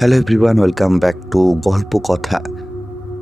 Hello everyone welcome back to গল্প কথা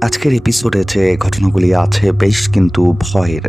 আজকের এপিসোডে যে ঘটনাগুলি আছে, বেশ কিন্তু ভয়ের।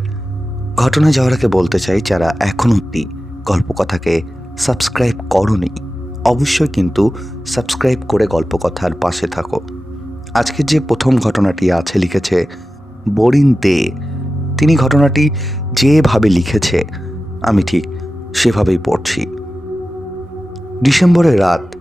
ঘটনা যাওয়ার আগে বলতে চাই, যারা এখন অব্দি গল্প কথাকে সাবস্ক্রাইব করনি, অবশ্যই কিন্তু সাবস্ক্রাইব করে গল্প কথার পাশে থাকো। আজকের যে প্রথম ঘটনাটি আছে, লিখেছে বরিন দে তিনি ঘটনাটি যেভাবে লিখেছে, আমি ঠিক সেভাবেই পড়ছি। ডিসেম্বরের রাত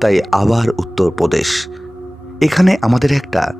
তাই আবার উত্তরপ্রদেশ। এখানে আমাদের একটা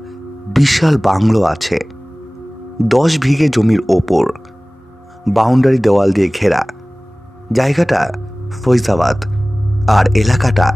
বিশাল বাংলো আছে। দশ বিঘে জমির ওপর। বাউন্ডারি দেওয়াল দিয়ে ঘেরা। জায়গাটা ফৈজাবাদ। আর এলাকাটা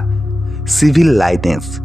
সিভিল লাইনেস।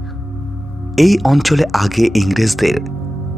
এই অঞ্চলে আগে ইংরেজদের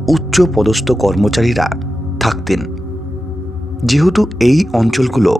উচ্চ পদস্থ কর্মচারীরা থাকতেন। যেহেতু এই অঞ্চলগুলো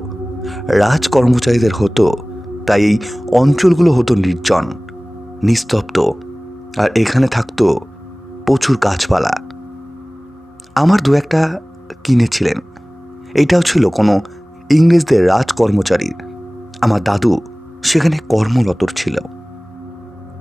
রাজ কর্মচারীদের হতো, তাই এই অঞ্চলগুলো হতো নির্জন। নিস্তব্ধ আর এখানে থাকতো প্রচুর গাছপালা। আমার দু একটা কিনেছিলেন। এইটাও ছিল কোনো ইংরেজদের রাজ কর্মচারীর। আমার দাদু সেখানে কর্মরত ছিল।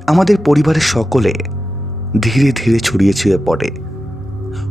আমাদের পরিবারের সকলে ধীরে ধীরে ছড়িয়ে ছিঁড়ে পড়ে।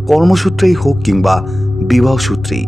কর্মসূত্রেই হোক কিংবা বিবাহ সূত্রেই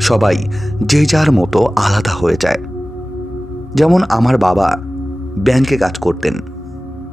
সবাই যে যার মতো আলাদা হয়ে যায়। যেমন আমার বাবা ব্যাংকে কাজ করতেন।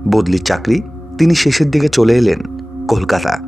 বদলির চাকরি, তিনি শেষের দিকে চলে এলেন কলকাতা।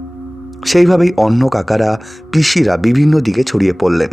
সেইভাবেই অন্য কাকারা, পিসিরা বিভিন্ন দিকে ছড়িয়ে পড়লেন।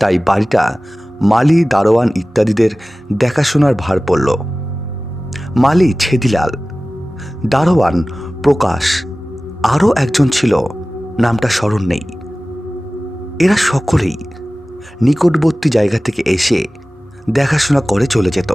তাই বাড়িটা মালি, দারোয়ান ইত্যাদিদের দেখাশোনার ভার পড়ল। মালি ছেদিলাল, দারোয়ান প্রকাশ, আরও একজন ছিল, নামটা স্মরণ নেই। এরা সকলেই নিকটবর্তী জায়গা থেকে এসে দেখাশোনা করে চলে যেত।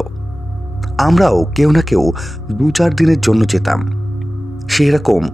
আমরাও কেউ না কেউ দু চার দিনের জন্য যেতাম। সেই রকম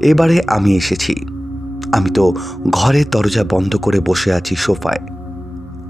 এবারে আমি এসেছি। আমি তো ঘরের দরজা বন্ধ করে বসে আছি সোফায়,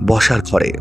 বসার ঘরে।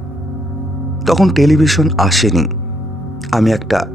তখন টেলিভিশন আসেনি। আমি একটা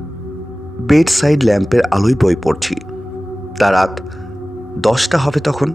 বেড সাইড ল্যাম্পের আলোয় বই পড়ছি। তা রাত দশটা হবে তখন।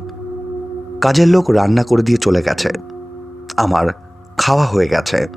কাজের লোক রান্না করে দিয়ে চলে গেছে। আমার খাওয়া হয়ে গেছে।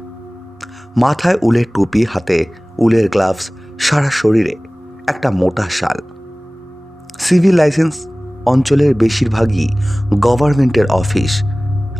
মাথায় উলের টুপি হাতে উলের গ্লাভস সারা শরীরে একটা মোটা শাল। সিভিল লাইসেন্স অঞ্চলের বেশিরভাগই গভর্নমেন্টের অফিস,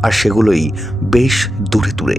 আর সেগুলোই বেশ দূরে দূরে।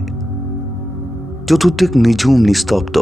চতুর্দিক নিঝুম, নিস্তব্ধ।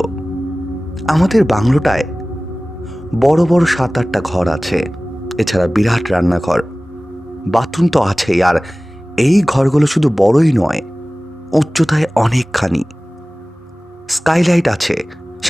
আমাদের বাংলোটায় বড় বড় সাত আটটা ঘর আছে, এছাড়া বিরাট রান্নাঘর। বাথরুম তো আছেই, আর এই ঘরগুলো শুধু বড়ই নয়, উচ্চতায় অনেকখানি। স্কাইলাইট আছে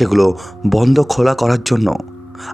সেগুলো বন্ধ খোলা করার জন্য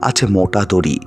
আছে মোটা দড়ি।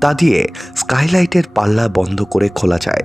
তা দিয়ে স্কাইলাইটের পাল্লা বন্ধ করে খোলা যায়।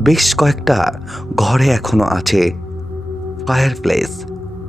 বেশ কয়েকটা ঘরে এখনও আছে ফায়ার প্লেস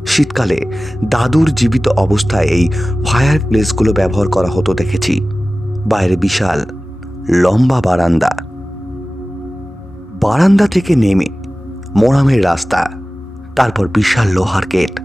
শীতকালে দাদুর জীবিত অবস্থায় এই ফায়ার প্লেসগুলো ব্যবহার করা হতো দেখেছি। বাইরে বিশাল লম্বা বারান্দা। বারান্দা থেকে নেমে মোরামের রাস্তা, তারপর বিশাল লোহার গেট।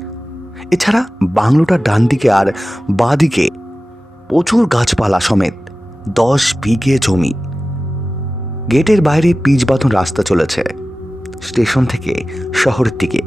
এছাড়া বাংলোটার ডান দিকে আর বাঁ দিকে প্রচুর গাছপালা সমেত দশ বিঘে জমি। গেটের বাইরে পিচ বাঁধন রাস্তা চলেছে, স্টেশন থেকে শহরের দিকে।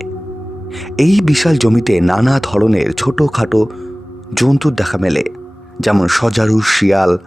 এই বিশাল জমিতে নানা ধরনের ছোটোখাটো জন্তুর দেখা মেলে, যেমন সজারু, শিয়াল,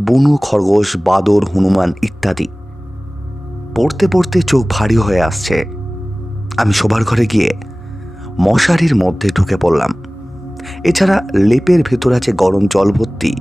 বনু, খরগোশ, বাদর, হনুমান ইত্যাদি। পড়তে পড়তে চোখ ভারী হয়ে আসছে। আমি শোবার ঘরে গিয়ে মশারির মধ্যে ঢুকে পড়লাম। এছাড়া লেপের ভেতর আছে গরম জল ভর্তি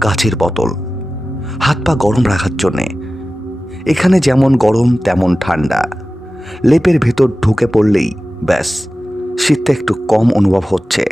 কাচের বোতল। হাত পা গরম রাখার জন্যে। এখানে যেমন গরম, তেমন ঠান্ডা। লেপের ভেতর ঢুকে পড়লেই ব্যাস, শীতটা একটু কম অনুভব হচ্ছে।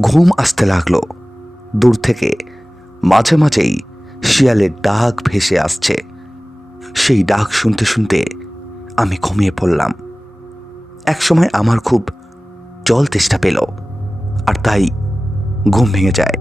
ঘুম আসতে লাগল। দূর থেকে মাঝে মাঝেই শিয়ালের ডাক ভেসে আসছে। সেই ডাক শুনতে শুনতে আমি ঘুমিয়ে পড়লাম। একসময় আমার খুব জল তেষ্টা পেল, আর তাই ঘুম ভেঙে যায়।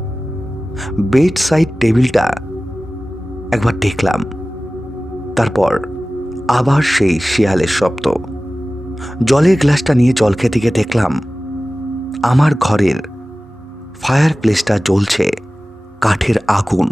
বেড সাইড টেবিলটা একবার দেখলাম। তারপর আবার সেই শিয়ালের শব্দ। জলের গ্লাসটা নিয়ে জল খেতে গিয়ে দেখলাম, আমার ঘরের ফায়ার প্লেসটা জ্বলছে কাঠের আগুন।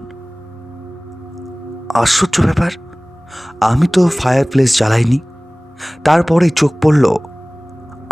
আশ্চর্য ব্যাপার, আমি তো ফায়ার প্লেস জ্বালাইনি। তারপরে চোখ পড়ল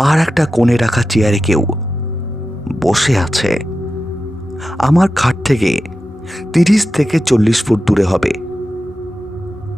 আর একটা কোণে রাখা চেয়ারে কেউ বসে আছে। আমার খাট থেকে তিরিশ থেকে চল্লিশ ফুট দূরে হবে।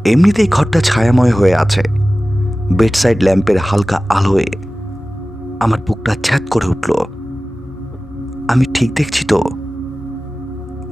এমনিতেই ঘরটা ছায়াময় হয়ে আছে। বেডসাইড ল্যাম্পের হালকা আলোয় আমার বুকটা ছ্যাদ করে উঠল। আমি ঠিক দেখছি তো।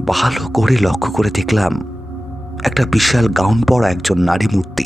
ভালো করে লক্ষ্য করে দেখলাম একটা বিশাল গাউন পরা একজন নারী মূর্তি।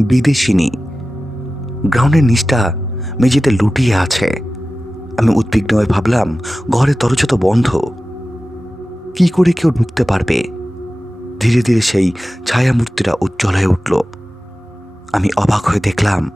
বিদেশিনী। গ্রাউন্ডের নিচটা মেঝেতে লুটিয়ে আছে। আমি উদ্বিগ্ন হয়ে ভাবলাম ঘরে দরজা তো বন্ধ। কি করে কেউ ঢুকতে পারবে? ধীরে ধীরে সেই ছায়ামূর্তিটা উজ্জ্বল হয়ে উঠল। আমি অবাক হয়ে দেখলাম,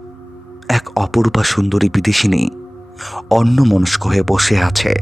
এক অপরূপা সুন্দরী বিদেশিনী অন্য মনস্ক হয়ে বসে আছে।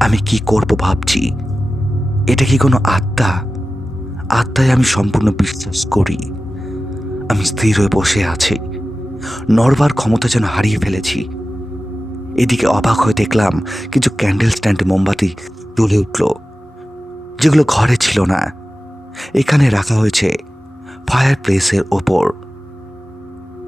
আমি কি করব ভাবছি? এটা কি কোনো আত্মা? আত্মায় আমি সম্পূর্ণ বিশ্বাস করি। আমি স্থির হয়ে বসে আছি। নড়বার ক্ষমতা যেন হারিয়ে ফেলেছি। এদিকে অবাক হয়ে দেখলাম কিছু ক্যান্ডেল স্ট্যান্ডে মোমবাতি জ্বলে উঠল, যেগুলো ঘরে ছিল না। এখানে রাখা হয়েছে ফায়ার প্লেসের ওপর।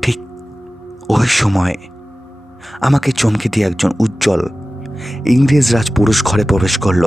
ঠিক ওই সময় আমাকে চমকে দিয়ে একজন উজ্জ্বল ইংরেজ রাজ পুরুষ ঘরে প্রবেশ করল।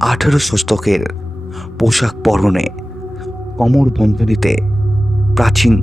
আঠেরো শতকের পোশাক পরনে কমর বন্ধনীতে প্রাচীন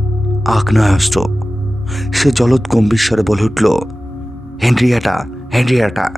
আগ্নেয়াস্ত্র। সে জলদ গম্ভীর বলে উঠল, হেনরিয়াটা হেনরিয়াটা।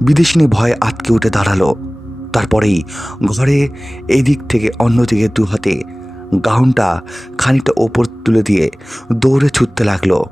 বিদেশিনী ভয়ে আটকে উঠে দাঁড়াল। তারপরেই ঘরে এদিক থেকে অন্যদিকে দু হাতে গাউনটা খানিকটা ওপর তুলে দিয়ে দৌড়ে ছুটতে লাগল।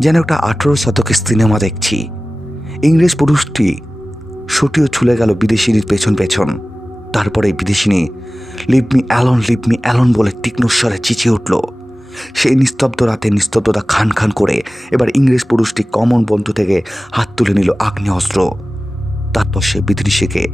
যেন একটা আঠেরো শতকের সিনেমা দেখছি। ইংরেজ পুরুষটি ছুটিও ছুলে গেল বিদেশিনীর পেছন পেছন। তারপরে বিদেশিনী লিপমি অ্যালন লিপমি অ্যালন বলে তীক্ষ্ণস্বরে চিচিয়ে উঠল। সেই নিস্তব্ধ রাতে নিস্তব্ধতা খান খান করে এবার ইংরেজ পুরুষটি কমন বন্ধু থেকে হাত তুলে নিল আগ্নেয় অস্ত্র তারপর সে বিদেশিকে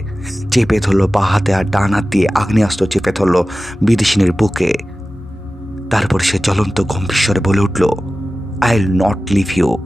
চেপে ধরল বা হাতে আর ডান হাত দিয়ে আগ্নেয়াস্ত্র চেপে ধরল বিদেশিনীর বুকে। তারপর সে জ্বলন্ত গম্ভীর বলে উঠল আই নট লিভ ইউ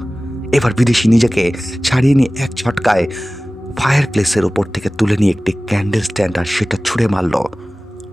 এবার বিদেশি নিজেকে ছাড়িয়ে নিয়ে এক ছটকায় ফায়ার প্লেসের ওপর থেকে তুলে নিয়ে একটি ক্যান্ডেল স্ট্যান্ড আর সেটা ছুঁড়ে মারল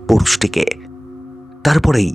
পুরুষটিকে। তারপরেই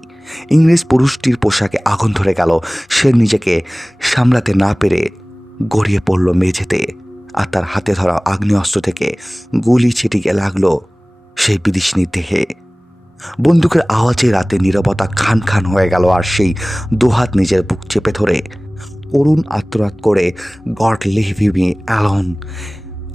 ইংরেজ পুরুষটির পোশাকে আগুন ধরে গেল। সে নিজেকে সামলাতে না পেরে গড়িয়ে পড়ল মেঝেতে আর তার হাতে ধরা আগ্নেয়াস্ত্র থেকে গুলি ছিটিকে লাগল সেই বিদেশিনীর দেহে। বন্দুকের আওয়াজে রাতে নীরবতা খান খান হয়ে গেল আর সেই দুহাত নিজের বুক চেপে ধরে করুণ আত্মরাত করে গড লিভিমি অ্যালন।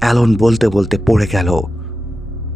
অ্যালন বলতে বলতে পড়ে গেল।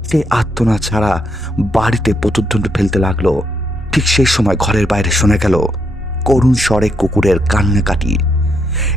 সে আত্মনা ছাড়া বাড়িতে প্রতিদ্বন্দ্ব ফেলতে লাগল। ঠিক সেই সময় ঘরের বাইরে শোনা গেল, করুণ স্বরে কুকুরের কান্নাকাটি।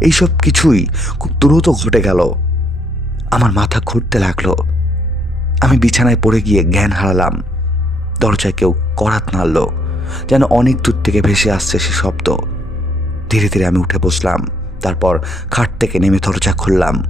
এইসব কিছুই খুব দ্রুত ঘটে গেল। আমার মাথা ঘুরতে লাগল। আমি বিছানায় পড়ে গিয়ে জ্ঞান হারালাম। দরজায় কেউ করাত নাড়ল, যেন অনেক দূর থেকে ভেসে আসছে সে শব্দ। ধীরে ধীরে আমি উঠে বসলাম, তারপর খাট থেকে নেমে দরজা খুললাম।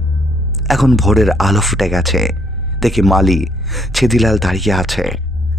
এখন ভোরের আলো ফুটে গেছে। দেখি মালি, ছেদিলাল দাঁড়িয়ে আছে।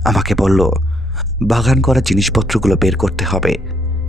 আমাকে বলল বাগান করা জিনিসপত্রগুলো বের করতে হবে।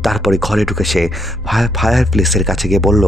তারপরে ঘরে ঢুকে সে ফায়ার ফায়ার প্লেসের কাছে গিয়ে বলল,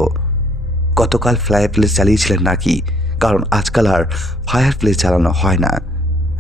গতকাল ফায়ার প্লেস চালিয়েছিলেন নাকি? কারণ আজকাল আর ফায়ার প্লেস চালানো হয় না।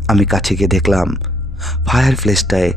আমি কাছে গিয়ে দেখলাম, ফায়ার প্লেসটায়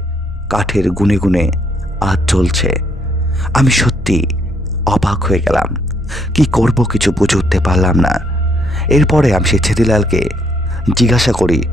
কাঠের গুনে গুনে আজ চলছে আমি সত্যি অবাক হয়ে গেলাম। কি করব কিছু বুঝে উঠতে পারলাম না। এরপরে আমি সেই ছেদিলালকে জিজ্ঞাসা করি,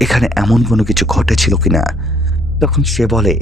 এখানে এমন কোনো কিছু ঘটেছিল কিনা? তখন সে বলে,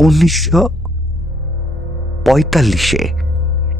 উনিশশো পঁয়তাল্লিশে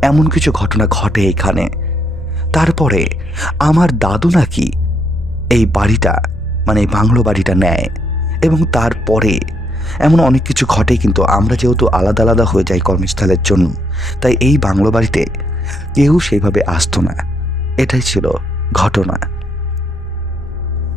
এমন কিছু ঘটনা ঘটে এখানে। তারপরে আমার দাদু নাকি এই বাড়িটা মানে এই বাংলো বাড়িটা নেয় এবং তারপরে এমন অনেক কিছু ঘটে কিন্তু আমরা যেহেতু আলাদা আলাদা হয়ে যাই কর্মস্থলের জন্য, তাই এই বাংলো বাড়িতে কেউ সেইভাবে আসতো না। এটাই ছিল ঘটনা।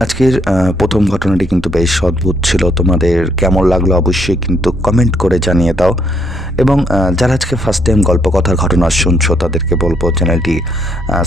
আজকের প্রথম ঘটনাটি কিন্তু বেশ অদ্ভুত ছিল। তোমাদের কেমন লাগল অবশ্যই কিন্তু কমেন্ট করে জানিয়ে দাও। এবং যারা আজকে ফার্স্ট টাইম গল্প কথার ঘটনা শুনছো, তাদেরকে বলব চ্যানেলটি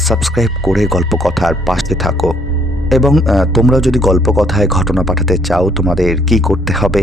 সাবস্ক্রাইব করে গল্প কথার পাশে থাকো। এবং তোমরা যদি গল্প কথায় ঘটনা পাঠাতে চাও, তোমাদের কি করতে হবে?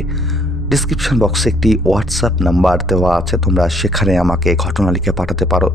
ডিসক্রিপশন বক্সে একটি হোয়াটসঅ্যাপ নাম্বার দেওয়া আছে। তোমরা সেখানে আমাকে ঘটনা লিখে পাঠাতে পারো।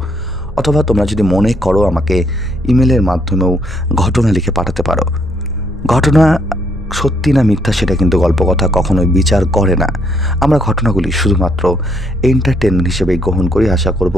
অথবা তোমরা যদি মনে করো আমাকে ইমেলের মাধ্যমেও ঘটনা লিখে পাঠাতে পারো। ঘটনা সত্যি না মিথ্যা সেটা কিন্তু গল্পকথা কখনোই বিচার করে না। আমরা ঘটনাগুলি শুধুমাত্র এন্টারটেনমেন্ট হিসেবেই গ্রহণ করি। আশা করব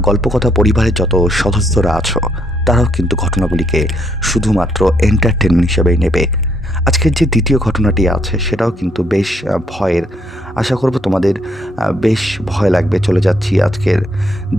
গল্পকথা পরিবারের যত সদস্যরা আছো, তারাও কিন্তু ঘটনাগুলিকে শুধুমাত্র এন্টারটেনমেন্ট হিসেবেই নেবে। আজকের যে দ্বিতীয় ঘটনাটি আছে, সেটাও কিন্তু বেশ ভয়ের। আশা করব তোমাদের বেশ ভয় লাগবে। চলে যাচ্ছি আজকের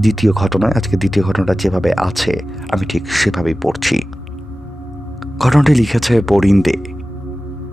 দ্বিতীয় ঘটনায়। আজকে দ্বিতীয় ঘটনাটা যেভাবে আছে, আমি ঠিক সেভাবেই পড়ছি। ঘটনাটি লিখেছে পরিন্দে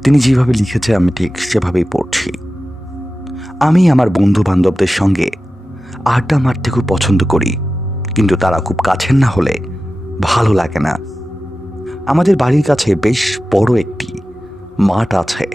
তিনি যেভাবে লিখেছে, আমি ঠিক সেভাবেই পড়ছি। আমি আমার বন্ধু বান্ধবদের সঙ্গে আড্ডা মারতে খুব পছন্দ করি, কিন্তু তারা খুব কাছের না হলে ভালো লাগে না। আমাদের বাড়ির কাছে বেশ বড় একটি মাঠ আছে,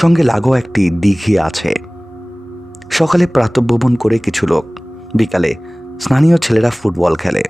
সঙ্গে লাগোয়া একটি দিঘি আছে। সকালে প্রাতভ্রমণ করে কিছু লোক বিকালে স্থানীয় ছেলেরা ফুটবল খেলে।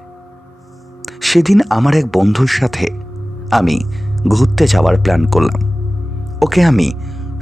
সেদিন আমার এক বন্ধুর সাথে আমি ঘুরতে যাওয়ার প্ল্যান করলাম। ওকে আমি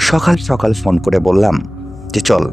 সকাল সকাল ফোন করে বললাম যে, চল,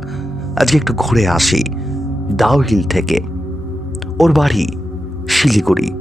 আজকে একটু ঘুরে আসি দাও হিল থেকে। ওর বাড়ি শিলিগুড়ি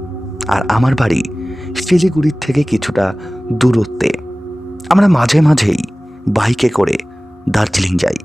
আর আমার বাড়ি শিলিগুড়ির থেকে কিছুটা দূরত্বে। আমরা মাঝে মাঝেই বাইকে করে দার্জিলিং যাই।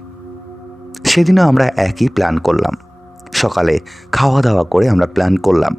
সেদিনও আমরা একই প্ল্যান করলাম। সকালে খাওয়া দাওয়া করে আমরা প্ল্যান করলাম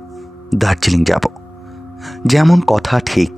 দার্জিলিং যাব। যেমন কথা ঠিক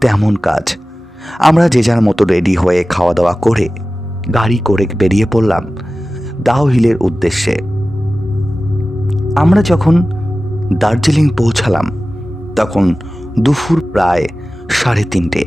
তেমন কাজ। আমরা যে যার মতো রেডি হয়ে খাওয়া দাওয়া করে গাড়ি করে বেরিয়ে পড়লাম দাও হিলের উদ্দেশ্যে। আমরা যখন দার্জিলিং পৌঁছালাম, তখন দুপুর প্রায় সাড়ে তিনটে।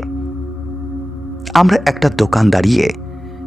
আমরা একটা দোকান দাঁড়িয়ে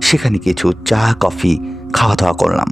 সেখানে কিছু চা, কফি খাওয়া দাওয়া করলাম।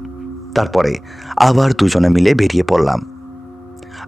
তারপরে আবার দুজনে মিলে বেরিয়ে পড়লাম।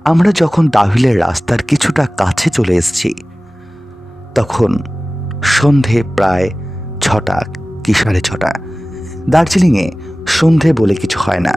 আমরা যখন দাহিলের রাস্তার কিছুটা কাছে চলে এসেছি তখন সন্ধে প্রায় ছটা, কি সাড়ে ছটা। দার্জিলিংয়ে সন্ধে বলে কিছু হয় না।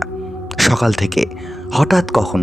সকাল থেকে হঠাৎ কখন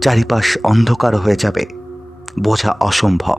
চারিপাশ অন্ধকার হয়ে যাবে, বোঝা অসম্ভব।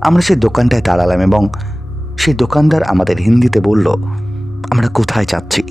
আমরা সেই দোকানটায় দাঁড়ালাম এবং সেই দোকানদার আমাদের হিন্দিতে বলল, আমরা কোথায় যাচ্ছি?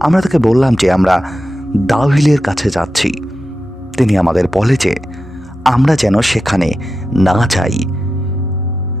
আমরা তাকে বললাম যে, আমরা দাওহিলের কাছে যাচ্ছি। তিনি আমাদের বলে যে, আমরা যেন সেখানে না যাই।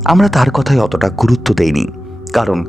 আমরা তার কথায় অতটা গুরুত্ব দেইনি, কারণ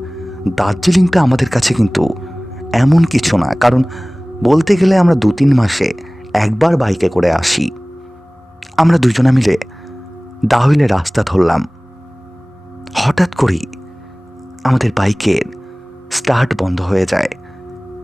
দার্জিলিংটা আমাদের কাছে কিন্তু এমন কিছু না, কারণ বলতে গেলে আমরা দু তিন মাসে একবার বাইকে করে আসি। আমরা দুজনে মিলে দাহিলে রাস্তা ধরলাম। হঠাৎ করেই আমাদের বাইকের স্টার্ট বন্ধ হয়ে যায়।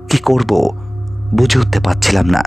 কি করব বুঝে উঠতে পারছিলাম না।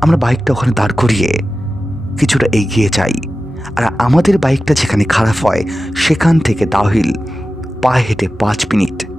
আমরা বাইকটা ওখানে দাঁড় করিয়ে কিছুটা এগিয়ে যাই। আর আমাদের বাইকটা যেখানে খারাপ হয়, সেখান থেকে দাহিল পায়ে হেঁটে পাঁচ মিনিট।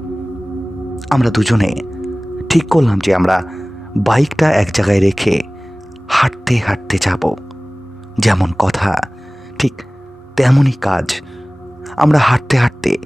আমরা দুজনে ঠিক করলাম যে আমরা বাইকটা এক জায়গায় রেখে হাঁটতে হাঁটতে যাব। যেমন কথা, ঠিক তেমনই কাজ। আমরা হাঁটতে হাঁটতে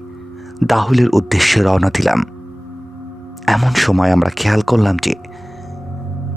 দাহুলের উদ্দেশ্যে রওনা দিলাম। এমন সময় আমরা খেয়াল করলাম যে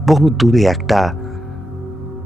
বহু দূরে একটা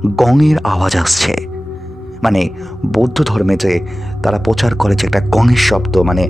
গঙের আওয়াজ আসছে। মানে বৌদ্ধ ধর্মে যে তারা প্রচার করে যে একটা গঙের শব্দ মানে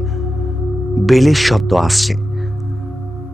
বেলের শব্দ আসছে,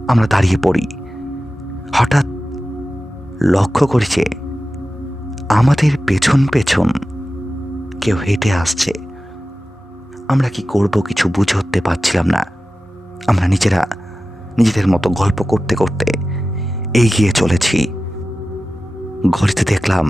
আমরা দাঁড়িয়ে পড়ি। হঠাৎ লক্ষ্য করেছে আমাদের পেছন পেছন কেউ হেঁটে আসছে। আমরা কি করব কিছু বুঝে উঠতে পারছিলাম না। আমরা নিজেরা নিজেদের মতো গল্প করতে করতে এগিয়ে চলেছি। ঘড়িতে দেখলাম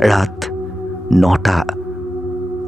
রাত নটা।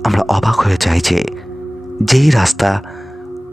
আমরা অবাক হয়ে যাই যে যেই রাস্তা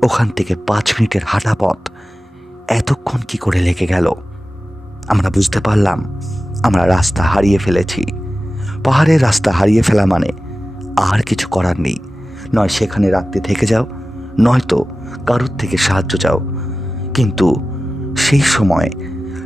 ওখান থেকে পাঁচ মিনিটের হাঁটা পথ এতক্ষণ কি করে লেগে গেল? আমরা বুঝতে পারলাম আমরা রাস্তা হারিয়ে ফেলেছি। পাহাড়ের রাস্তা হারিয়ে ফেলা মানে আর কিছু করার নেই। নয় সেখানে রাত্রে থেকে যাও নয়তো কারোর থেকে সাহায্য চাও। কিন্তু সেই সময়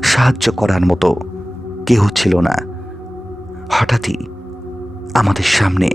সাহায্য করার মতো কেউ ছিল না। হঠাৎই আমাদের সামনে।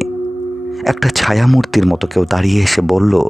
একটা ছায়ামূর্তির মতো কেউ দাঁড়িয়ে এসে বলল,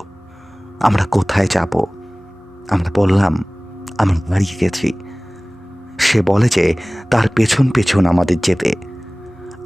আমরা কোথায় যাব? আমরা বললাম আমরা দাঁড়িয়ে গেছি। সে বলে যে, তার পেছন পেছন আমাদের যেতে।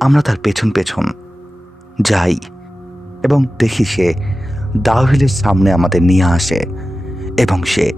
আমরা তার পেছন পেছন যাই এবং দেখি সে দাওহিলের সামনে আমাদের নিয়ে আসে এবং সে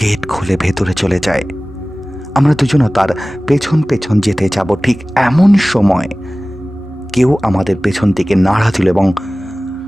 গেট খুলে ভেতরে চলে যায়। আমরা দুজনও তার পেছন পেছন যেতে যাব ঠিক এমন সময় কেউ আমাদের পেছন দিকে নাড়া দিল এবং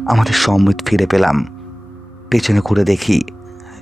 আমাদের সম্মিত ফিরে পেলাম। পেছনে ঘুরে দেখি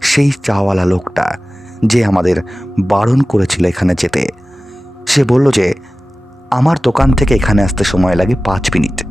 সেই চাওয়ালা লোকটা যে আমাদের বারণ করেছিল এখানে যেতে। সে বলল যে, আমার দোকান থেকে এখানে আসতে সময় লাগে পাঁচ মিনিট।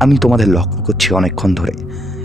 আমি তোমাদের লক্ষ্য করছি অনেকক্ষণ ধরে।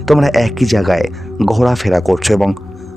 তোমরা একই জায়গায় ঘোরাফেরা করছ এবং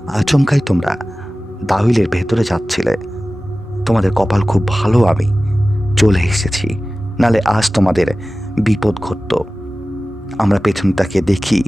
আচমকাই তোমরা দাবিলের ভেতরে যাচ্ছিলে। তোমাদের কপাল খুব ভালো আমি চলে এসেছি। নালে আজ তোমাদের বিপদ ঘটত। আমরা পেছন তাকে দেখি,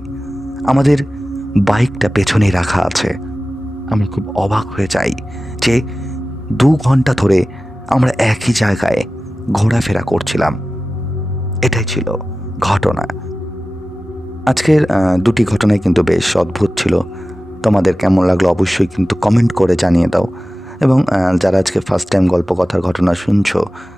আমাদের বাইকটা পেছনে রাখা আছে। আমরা খুব অবাক হয়ে যাই যে দু ঘণ্টা ধরে আমরা একই জায়গায় ঘোরাফেরা করছিলাম। এটাই ছিল ঘটনা। আজকের দুটি ঘটনাই কিন্তু বেশ অদ্ভুত ছিল। তোমাদের কেমন লাগল অবশ্যই কিন্তু কমেন্ট করে জানিয়ে দাও। এবং যারা আজকে ফার্স্ট টাইম গল্প কথার ঘটনা শুনছো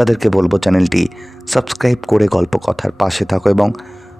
তাদেরকে বলব চ্যানেলটি সাবস্ক্রাইব করে গল্প কথার পাশে থাকো এবং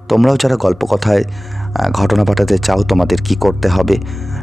তোমরাও যারা গল্প কথায় ঘটনা পাঠাতে চাও তোমাদের কি করতে হবে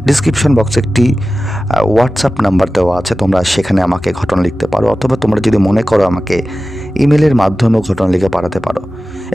ডিসক্রিপশন বক্সে একটি হোয়াটসঅ্যাপ নাম্বার দেওয়া আছে, তোমরা সেখানে আমাকে ঘটনা লিখতে পারো অথবা তোমরা যদি মনে করো আমাকে ইমেলের মাধ্যমেও ঘটনা লিখে পাঠাতে পারো।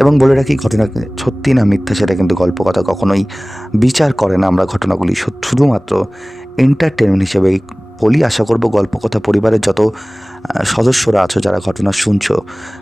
এবং বলে রাখি, ঘটনা সত্যি না মিথ্যা সেটা কিন্তু গল্প কথা কখনোই বিচার করে না। আমরা ঘটনাগুলি শুধুমাত্র এন্টারটেনমেন্ট হিসেবে বলি, আশা করব গল্প কথা পরিবারের যত সদস্যরা আছো, যারা ঘটনা শুনছো,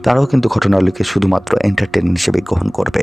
তারাও কিন্তু ঘটনাগুলিকে শুধুমাত্র এন্টারটেনমেন্ট হিসেবে গ্রহণ করবে।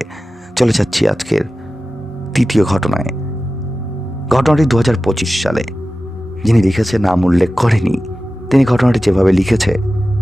চলে যাচ্ছি আজকের তৃতীয় ঘটনায়। ঘটনাটি দু হাজার পঁচিশ সালে। যিনি লিখেছে নাম উল্লেখ করেনি। তিনি ঘটনাটি যেভাবে লিখেছে,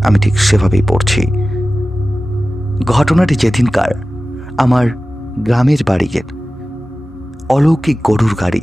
আমি ঠিক সেভাবেই পড়ছি। ঘটনাটি যেদিনকার আমার গ্রামের বাড়ির অলৌকিক গরুর গাড়ি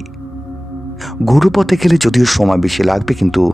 গরুপথে গেলে যদিও সময় বেশি লাগবে, কিন্তু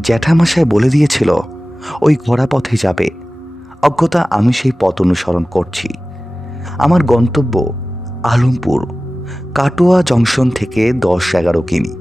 জ্যাঠামশাই বলে দিয়েছিল, ওই ঘোড়া পথে যাবে। অজ্ঞতা আমি সেই পথ অনুসরণ করছি। আমার গন্তব্য আলমপুর, কাটোয়া জংশন থেকে দশ এগারো কিমি।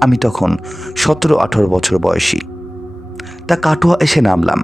আমি তখন সতেরো আঠারো বছর বয়সী। তা কাটোয়া এসে নামলাম।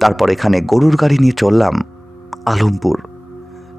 তারপর এখানে গরুর গাড়ি নিয়ে চললাম আলমপুর।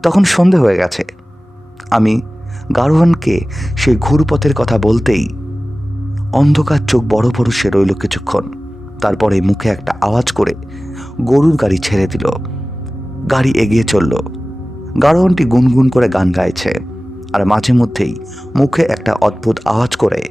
তখন সন্ধে হয়ে গেছে। আমি গারোয়ানকে সেই ঘুরপথের কথা বলতেই অন্ধকার চোখ বড় বড় সে রইল কিছুক্ষণ। তারপরে মুখে একটা আওয়াজ করে গরুর গাড়ি ছেড়ে দিল। গাড়ি এগিয়ে চলল। গারোয়ানটি গুনগুন করে গান গাইছে আর মাঝে মধ্যেই মুখে একটা অদ্ভুত আওয়াজ করে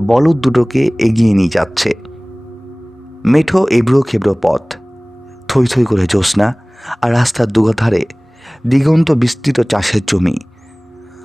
বলদ দুটোকে এগিয়ে নিয়ে যাচ্ছে। মেঠো এবড়ো খেবড়ো পথ, থই থই করে জ্যোৎস্না আর রাস্তার দুধারে দিগন্ত বিস্তৃত চাষের জমি।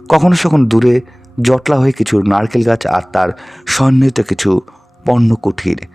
কখনো সখন দূরে জটলা হয়ে কিছু নারকেল গাছ আর তার সন্নিহিত কিছু পণ্য কুঠির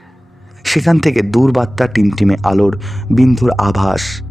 সেখান থেকে দূরবার্তা টিমটিমে আলোর বিন্দুর আভাস।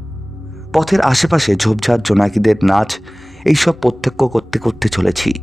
পথের আশেপাশে ঝোপঝাড়, জোনাকিদের নাচ, এইসব প্রত্যক্ষ করতে করতে চলেছি।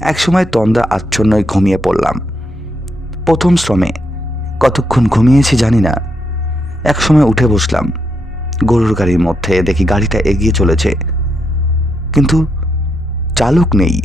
একসময় তন্দা আচ্ছন্নয় ঘুমিয়ে পড়লাম। প্রথম শ্রমে। কতক্ষণ ঘুমিয়েছি জানি না। একসময় উঠে বসলাম। গরুর গাড়ির মধ্যে দেখি গাড়িটা এগিয়ে চলেছে। কিন্তু চালক নেই।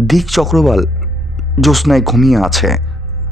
দিক চক্রবাল জ্যোৎস্নায় ঘুমিয়ে আছে।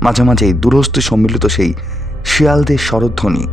মাঝে মাঝেই দূরস্থ সম্মিলিত সেই শিয়ালদের শরধ্বনি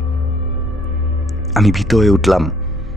আমি ভীত হয়ে উঠলাম,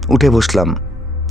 উঠে বসলাম,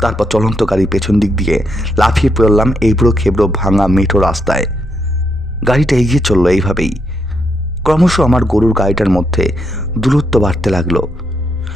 তারপর চলন্ত গাড়ির পেছন দিক দিয়ে লাফিয়ে পড়লাম এবড়ো খেবড়ো ভাঙা মেঠো রাস্তায়। গাড়িটা এগিয়ে চলল এইভাবেই। ক্রমশ আমার গরুর গাড়িটার মধ্যে দূরত্ব বাড়তে লাগল।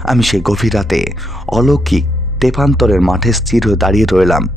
আমি সেই গভীর রাতে অলৌকিক তেপান্তরের মাঠে স্থির হয়ে দাঁড়িয়ে রইলাম।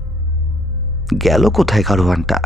গেল কোথায় কারোয়ানটা?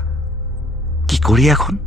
কি করি এখন?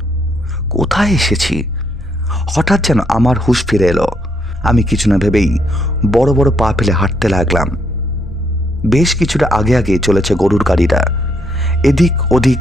কোথায় এসেছি? হঠাৎ যেন আমার হুঁশ ফিরে এলো। আমি কিছু না ভেবেই বড় বড় পা ফেলে হাঁটতে লাগলাম। বেশ কিছুটা আগে আগে চলেছে গরুর গাড়িটা। এদিক ওদিক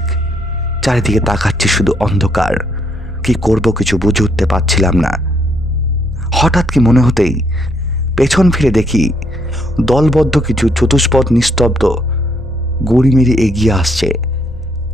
চারিদিকে তাকাচ্ছি শুধু অন্ধকার। কি করব কিছু বুঝে উঠতে পারছিলাম না। হঠাৎ কি মনে হতেই পেছন ফিরে দেখি দলবদ্ধ কিছু চতুষ্পদ নিস্তব্ধ গড়ি মেরে এগিয়ে আসছে।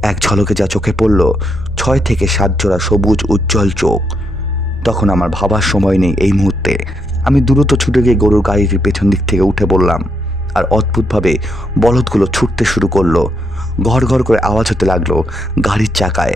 এক ঝলকে যা চোখে পড়ল, ছয় থেকে সাত জোড়া সবুজ উজ্জ্বল চোখ। তখন আমার ভাবার সময় নেই এই মুহূর্তে। আমি দ্রুত ছুটে গিয়ে গরুর গাড়িটির পেছন দিক থেকে উঠে পড়লাম আর অদ্ভুতভাবে বলদগুলো ছুটতে শুরু করল। ঘর ঘর করে আওয়াজ হতে লাগল গাড়ির চাকায়।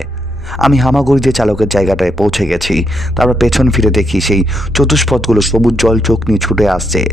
আমি হামাগুড়ি যে চালকের জায়গাটায় পৌঁছে গেছি, তারপর পেছন ফিরে দেখি সেই চতুষ্পথগুলো সবুজ জল চোখ নিয়ে ছুটে আসছে।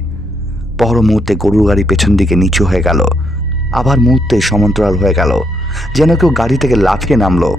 পর মুহূর্তে গরুর গাড়ি পেছন দিকে নিচু হয়ে গেল। আবার মুহূর্তে সমান্তরাল হয়ে গেল। যেন কেউ গাড়ি থেকে লাফিয়ে নামলো।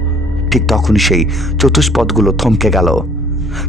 ঠিক তখনই সেই চতুষ্পথগুলো থমকে গেল।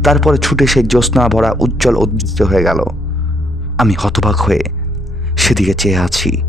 তারপরে ছুটে সেই জ্যোৎস্না ভরা উজ্জ্বল অদৃশ্য হয়ে গেল। আমি হতবাক হয়ে সেদিকে চেয়ে আছি।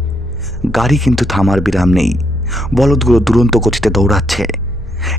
গাড়ি কিন্তু থামার বিরাম নেই। বলদগুলো দুরন্ত গতিতে দৌড়াচ্ছে।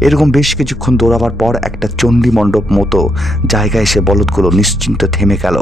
এরকম বেশ কিছুক্ষণ দৌড়াবার পর একটা চণ্ডী মণ্ডপ মতো জায়গায় এসে বলদগুলো নিশ্চিন্ত থেমে গেল।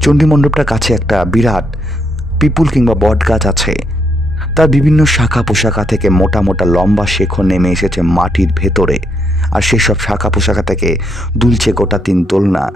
চণ্ডী মণ্ডপটার কাছে একটা বিরাট পিপুল কিংবা বট গাছ আছে। তার বিভিন্ন শাখা পোশাকা থেকে মোটা মোটা লম্বা শেখর নেমে এসেছে মাটির ভেতরে। আর সেসব শাখা পোশাকা থেকে দুলছে গোটা তিন দোলনা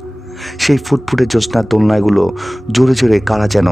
সেই ফুটফুটে জ্যোৎস্নার দোলনাগুলো জোরে জোরে কারা যেন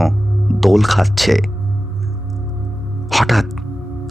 দোল খাচ্ছে। হঠাৎ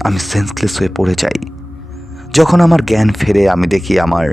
আমি সেন্সলেস হয়ে পড়ে যাই। যখন আমার জ্ঞান ফেরে, আমি দেখি আমার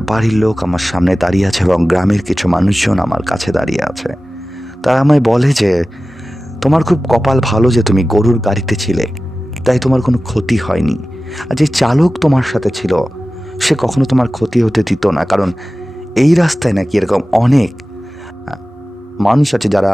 বাড়ির লোক আমার সামনে দাঁড়িয়ে আছে এবং গ্রামের কিছু মানুষজন আমার কাছে দাঁড়িয়ে আছে। তারা আমায় বলে যে তোমার খুব কপাল ভালো যে তুমি গরুর গাড়িতে ছিলে, তাই তোমার কোনো ক্ষতি হয়নি। আর যে চালক তোমার সাথে ছিল, সে কখনো তোমার ক্ষতি হতে দিত না, কারণ এই রাস্তায় নাকি এরকম অনেক মানুষ আছে যারা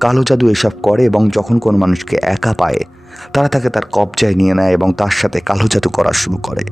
কালো জাদু এসব করে এবং যখন কোনো মানুষকে একা পায়, তারা তাকে তার কবজায় নিয়ে নেয় এবং তার সাথে কালো জাদু করা শুরু করে।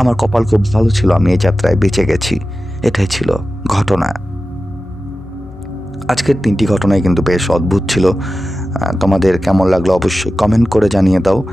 আমার কপাল খুব ভালো ছিল, আমি এই যাত্রায় বেঁচে গেছি। এটাই ছিল ঘটনা। আজকের তিনটি ঘটনাই কিন্তু বেশ অদ্ভুত ছিল। তোমাদের কেমন লাগল অবশ্যই কমেন্ট করে জানিয়ে দাও।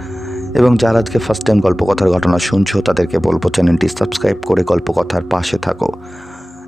এবং যারা আজকে ফার্স্ট টাইম গল্পকথার ঘটনা শুনছো, তাদেরকে বলব চ্যানেলটি সাবস্ক্রাইব করে গল্পকথার পাশে থাকো।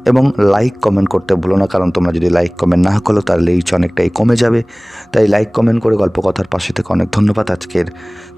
এবং লাইক কমেন্ট করতে ভুলো না, কারণ তোমরা যদি লাইক কমেন্ট না করো, তাহলে রিচ অনেকটাই কমে যাবে। তাই লাইক কমেন্ট করে গল্পকথার পাশে থেকে অনেক ধন্যবাদ। আজকের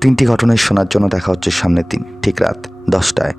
তিনটি ঘটনায় শোনার জন্য দেখা হচ্ছে সামনের দিন, ঠিক রাত দশটায়।